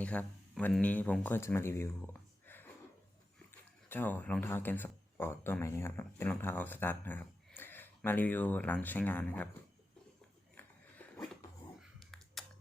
ดีครับ วันนี้ผมก็จะมารีวิว เจ้ารองเท้าแกนสปอร์ตตัวใหม่นะครับ เป็นรองเท้าสตาร์ทนะครับ มารีวิวหลังใช้งานนะครับ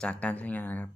จากการใช้งานนะครับ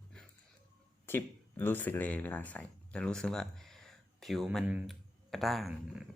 ที่รู้สึกเลยเวลาใส่ จะรู้สึกว่าผิวมันกระด้าง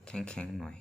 แข็งๆหน่อย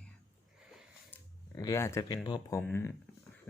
หรืออาจจะเป็นเพราะผม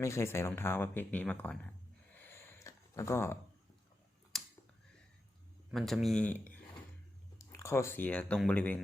ไม่เคยใส่รองเท้าประเภทนี้มาก่อนครับแล้วก็ มันจะมีข้อเสียตรงบริเวณ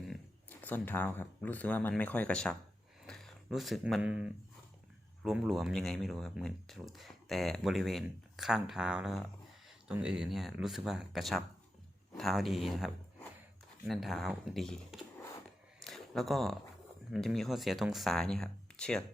ส้นเท้าครับ รู้สึกว่ามันไม่ค่อยกระชับ รู้สึกมันหลวมๆยังไงไม่รู้ครับเหมือนจะหลุดแต่บริเวณข้างเท้าแล้วตรงอื่นเนี่ยรู้สึกว่ากระชับเท้าดีนะครับแน่นเท้าดี แล้วก็มันจะมีข้อเสียตรงสายเนี่ยครับ เชือก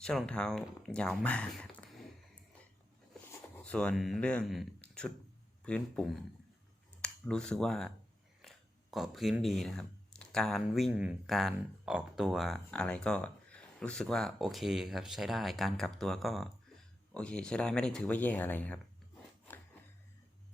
เชือกรองเท้ายาวมาก ส่วนเรื่องชุดพื้นปุ่ม รู้สึกว่าเกาะพื้นดีนะครับ การวิ่งการออกตัวอะไรก็รู้สึกว่าโอเคครับ ใช้ได้การกลับตัวก็ โอเค ใช้ได้ไม่ได้ถือว่าแย่อะไรครับ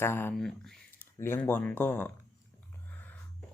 การเลี้ยงบอลก็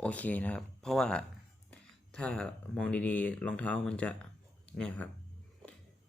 โอเคนะครับ เพราะว่าถ้ามองดีๆรองเท้ามันจะเนี่ยครับ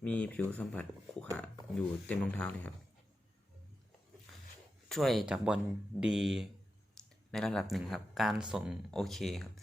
มีผิวสัมผัสคู่ขาอยู่เต็มรองเท้าเลยครับ ช่วยจับบอลดี ในระดับหนึ่งครับ การส่งโอเคครับ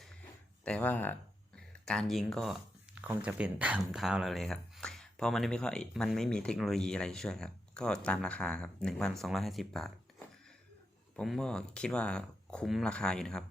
แต่ว่าการยิงก็คงจะเป็นตามเท้าเราเลยครับ เพราะมันไม่ค่อยมันไม่มีเทคโนโลยีอะไรช่วยครับ ก็ตามราคาครับหนึ่งพันสองร้อยห้าสิบบาท ผมก็คิดว่าคุ้มราคาอยู่นะครับ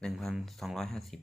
หนึ่งพันสองร้อยห้าสิบ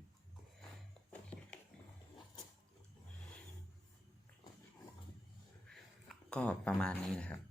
ก็ประมาณนี้นะครับ